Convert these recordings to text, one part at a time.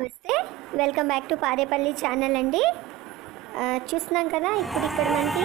నమస్తే. Welcome back to Parepalli channel అండి. చూస్తున్నాం కదా ఇప్పుడు ఇక్కడ మనకి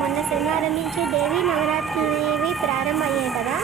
మొన్న శనివారం నుంచి దేవీ నవరాత్రులు ప్రారంభమయ్యాయి కదా.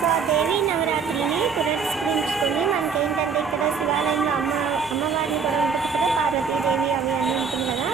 సో ఆ దేవీ నవరాత్రిని పునరుస్కరించుకుని మనకి ఏంటంటే ఇక్కడ శివాలయంలో అమ్మ అమ్మవారిని కూడా ఉంటుంది కదా పార్వతీదేవి అవి అన్నీ ఉంటుంది కదా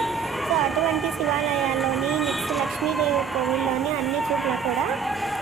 సో అటువంటి శివాలయాల్లోని నెక్స్ట్ లక్ష్మీదేవి కోవిల్లోని అన్ని చోట్ల కూడా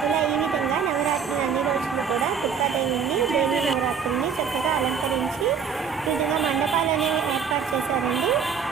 ఇలా ఈ విధంగా నవరాత్రి అన్ని రోజులు కూడా దుర్గాదేవిని దేవి నవరాత్రిని చక్కగా అలంకరించి ఈ విధంగా మండపాలు అనేవి ఏర్పాటు చేశారండి.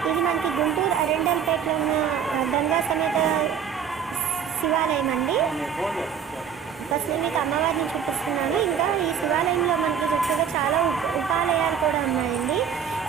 ఇది మనకి గుంటూరు అరెండల్పేటలో ఉన్న గంగా సమేత శివాలయం అండి ఫస్ట్ నేను మీకు అమ్మవారిని చూపిస్తున్నాను. ఇంకా ఈ శివాలయంలో మనకి చక్కగా చాలా ఉప ఉపాలయాలు కూడా ఉన్నాయండి.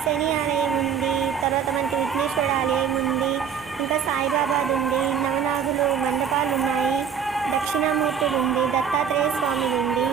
శని ఆలయం ఉంది తర్వాత మనకి విఘ్నేశ్వర ఆలయం ఉంది ఇంకా సాయిబాబాది ఉంది నవనాగులు మండపాలు ఉన్నాయి దక్షిణామూర్తులు ఉంది దత్తాత్రేయ స్వామిది ఉంది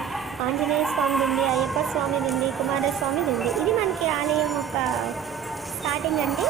ఆంజనేయ స్వామిది ఉంది అయ్యప్ప స్వామిది ఉంది కుమారస్వామిది ఉంది. ఇది మనకి ఆలయం ఒక స్టార్టింగ్ అండి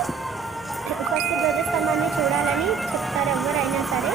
ఫస్ట్ ధ్వజస్తంభాన్ని చూడాలని చెప్తారు ఎవరైనా సరే.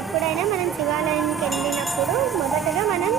ఎప్పుడైనా మనం శివాలయానికి వెళ్ళినప్పుడు మొదటగా మనం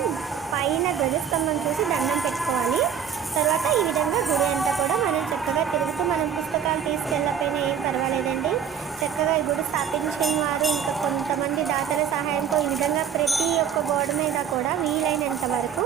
పైన ధ్వజస్తంభం చూసి దండం పెట్టుకోవాలి. తర్వాత ఈ విధంగా గుడి అంతా కూడా మనం చక్కగా తిరుగుతూ మనం పుస్తకాలు తీసుకెళ్ళకపోయినా ఏం పర్వాలేదండి. చక్కగా ఈ గుడి స్థాపించిన వారు ఇంకా కొంతమంది దాతల సహాయంతో ఈ విధంగా ప్రతి ఒక్క గోడ మీద కూడా వీలైనంత వరకు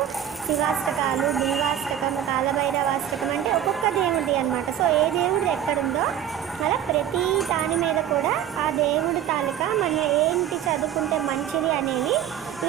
శివాష్టకాలు బిల్వాష్టకం కాలభైరవాష్టకం అంటే ఒక్కొక్క దేవుడి అనమాట సో ఏ దేవుడు ఎక్కడుందో అలా ప్రతి దాని మీద కూడా ఆ దేవుడి తాలూకా మనం ఏంటి చదువుకుంటే మంచిది అనేవి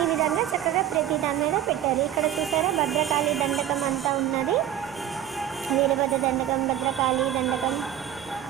ఈ విధంగా చక్కగా ప్రతి దాని మీద పెట్టారు. ఇక్కడ చూసారా? భద్రకాళి దండకం అంతా ఉన్నది. వీరభద్ర దండకం భద్రకాళి దండకం.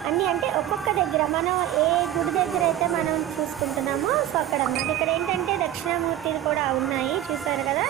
అన్నీ అంటే ఒక్కొక్క దగ్గర మనం ఏ గుడి దగ్గర అయితే మనం చూసుకుంటున్నామో సో అక్కడ అన్నమాట ఇక్కడ ఏంటంటే దక్షిణామూర్తిలు కూడా ఉన్నాయి చూసారు కదా?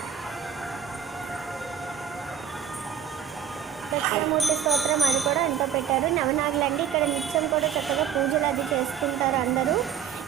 దక్షిణమూర్తి స్తోత్రం అది కూడా ఎంతో పెట్టారు. నవనాగులు అండి ఇక్కడ నిత్యం కూడా చక్కగా పూజలు అది చేసుకుంటారు అందరూ.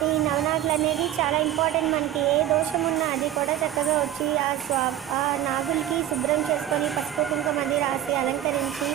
ఈ నవనాగులు అనేది చాలా ఇంపార్టెంట్ మనకి. ఏ దోషం ఉన్నా అది కూడా చక్కగా వచ్చి ఆ స్వా ఆ నాగులకి శుభ్రం చేసుకొని పసుపు కుంకుమ అది రాసి అలంకరించి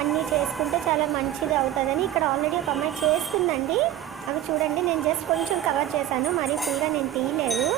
అన్నీ చేసుకుంటే చాలా మంచిది అవుతుందని ఇక్కడ ఆల్రెడీ ఒక అమ్మాయి చేస్తుందండి. అవి చూడండి నేను జస్ట్ కొంచెం కవర్ చేశాను. మరీ ఫుల్గా నేను తీయలేదు.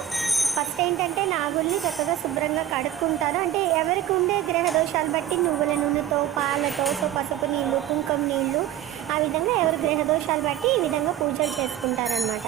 ఫస్ట్ ఏంటంటే నాగుల్ని చక్కగా శుభ్రంగా కడుక్కుంటారు అంటే ఎవరికి ఉండే గ్రహ దోషాలు బట్టి నువ్వుల నూనెతో పాలతో సో పసుపు నీళ్ళు కుంకుమ నీళ్ళు ఆ విధంగా ఎవరి గ్రహ దోషాలు బట్టి ఈ విధంగా పూజలు చేసుకుంటారనమాట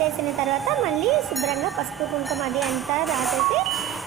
చేసిన తర్వాత మళ్ళీ శుభ్రంగా పసుపు కుంకుమ అది అంతా రాసేసి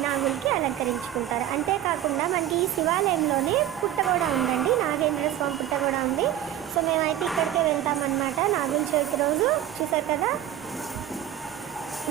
నాగులకి అలంకరించుకుంటారు. అంతేకాకుండా మనకి ఈ శివాలయంలోనే పుట్ట కూడా ఉందండి. నాగేంద్ర స్వామి పుట్ట కూడా ఉంది. సో మేమైతే ఇక్కడికే వెళ్తామన్నమాట. నాగుల చవితి రోజు చూసారు కదా?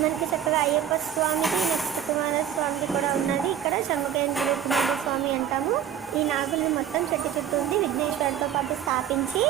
మనకి చక్కగా అయ్యప్ప స్వామికి నెక్స్ట్ కుమార స్వామిది కూడా ఉన్నది. ఇక్కడ శంభకేంద్ర కుమార స్వామి అంటాము. ఈ నాగుల్ని మొత్తం చెట్టు చుట్టూ ఉంది విఘ్నేశ్వరుతో పాటు స్థాపించి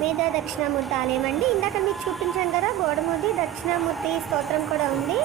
మేధా దక్షిణామూర్తి ఆలయం అండి. ఇందాక మీకు చూపించాను కదా గోడమూర్తి దక్షిణామూర్తి స్తోత్రం కూడా ఉంది.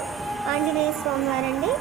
ఆంజనేయ స్వామి వారండి.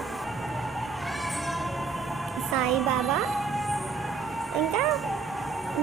సాయిబాబా. ఇంకా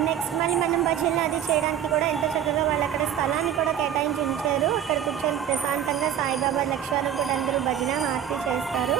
నెక్స్ట్ మళ్ళీ మనం భజనలు అది చేయడానికి కూడా ఎంతో చక్కగా వాళ్ళు అక్కడ స్థలాన్ని కూడా కేటాయించి ఉంచారు అక్కడ కూర్చొని ప్రశాంతంగా సాయిబాబా లక్ష్యాలు కూడా అందరూ భజన హారతి చేస్తారు.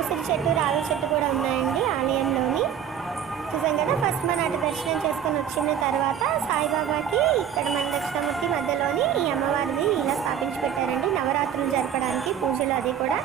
ఉసిరి చెట్టు రావి చెట్టు కూడా ఉన్నాయండి ఆలయంలోని. చూసాం కదా ఫస్ట్ మన అటు దర్శనం చేసుకొని వచ్చిన తర్వాత సాయిబాబాకి ఇక్కడ మన దక్షిణమూర్తి మధ్యలోని ఈ అమ్మవారిని ఇలా స్థాపించి పెట్టారండి నవరాత్రులు జరపడానికి పూజలు అది కూడా.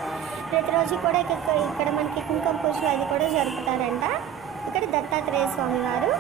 ప్రతిరోజు కూడా ఇక్కడ ఇక్కడ మనకి కుంకుమ పూజలు అది కూడా జరుపుతారంట. ఇక్కడ దత్తాత్రేయ స్వామి వారు.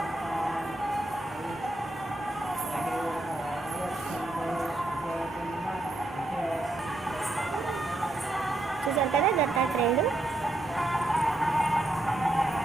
చూసారు కదా దత్తాత్రేయుడు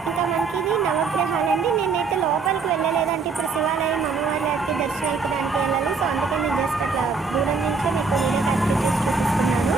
ఇంకా మనకి ఇది నవగ్రహాలండి నేనైతే లోపలికి వెళ్ళలేదంటే ఇప్పుడు శివాలయం అమ్మవారికి దర్శనం అయిపోవడానికి వెళ్ళాలి. సో అందుకే నేను జస్ట్ అట్లా దూరం నుంచే మీకు వీడియో కట్ చేసి చూపిస్తున్నాను.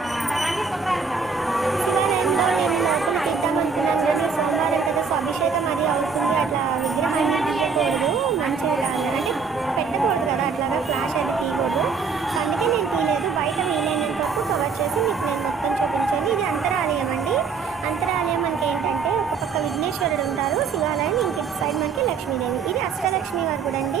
లక్ష్మీదేవి ఇది అష్టలక్ష్మి వారు కూడా అండి.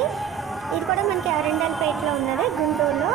ఇది కూడా మనకి అరండల్పేటలో ఉన్నది గుంటూరులో.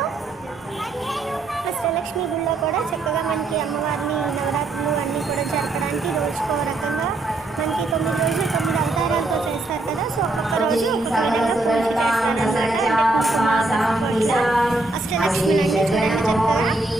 అష్టలక్ష్మి గుడిలో కూడా చక్కగా మనకి అమ్మవారిని నవరాత్రులు అన్నీ కూడా జరపడానికి రోజుకో రకంగా మనకి తొమ్మిది రోజులు తొమ్మిది అవతారాలతో చేస్తారు కదా. సో ఒక్కొక్క రోజు అష్టలక్ష్మి అంటే చూడండి చక్కగా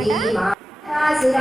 చేస్తారనమాట శుద్ధ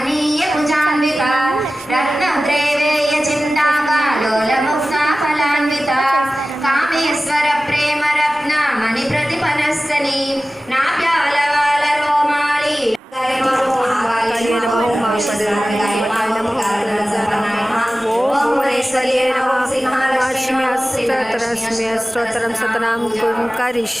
స్తోత్రస్మి స్తోత్రం సతనాం కుం కరిష్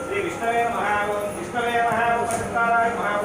శ్రీ విష్ణవే నమః ఓం విష్ణవే నమః ఓం సత్కారాయ నమః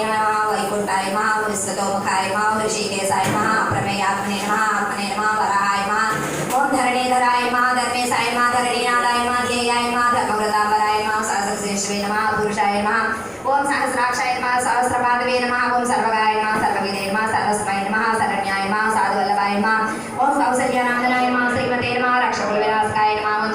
ఓం స్వామినే నమః వైకుంఠాయ నమః ఓం విశ్వతోముఖాయ నమః ఓం ఋషికేశాయ నమః ప్రమేయాత్మనే నమః ఆత్మనే నమః వరాహాయ నమః ఓం ధరణీధరాయ నమః ధర్మేశాయ నమః ధరణీనాథాయ నమః ధ్యేయాయ నమః ధర్మవ్రతాంబరాయ నమః సహస్రశ్రేష్ఠవే నమః పురుషాయ నమః ఓం సహస్రాక్షాయ నమః సహస్రపాదవే నమః ఓం సర్వగాయ నమః సర్వవిదే నమః సర్వస్మై నమః శరణ్యాయ నమః సాధువల్లభాయ నమః ఓం కౌసల్యానందనాయ నమః శ్రీమతే నమః రక్షకుల విలాసకాయ నమః ఓం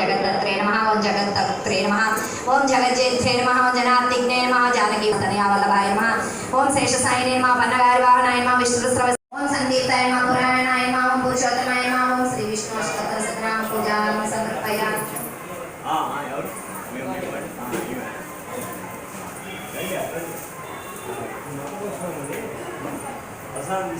జగద్దత్రే నమః ఓం జగద్దత్రే నమః ఓం జగజ్జేత్రే నమః ఓం జనార్దిగ్నే వల్లభాయ నమః పన్నగారి వాహనాయ నమః విష్ణుస్రవ ఓం సందీప్తాయ నమః పురాణాయ నమః ఓం పురుషోత్తమాయ నమః ఓం శ్రీ విష్ణు అష్టోత్తర శతనామ పూజాం సమర్పయామి ఆ ఆ ఎవరు? మేము నిలబడి.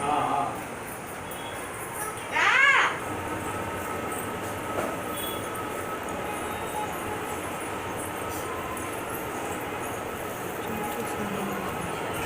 ఆ,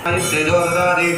ఆ, ఆ. శ్రీదోదాది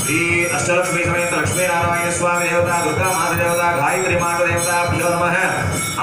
శ్రీ అష్టలక్ష్మీ సమేత లక్ష్మీనారాయణ స్వామి దేవత దుర్గా మాత దేవత గాయత్రి మాత దేవత భ్యో నమ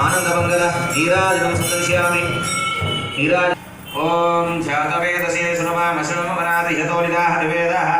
ఆనందమంగళ నీరాజనం సందర్శయామి నీరాజ ఓం జాతవేదసే సునమామశనమనాది యతో నిదాహ వేదః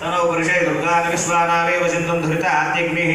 సనౌ పురుషే దుర్గాది విశ్వానావేవ సింధుం ధృత అత్యగ్నిః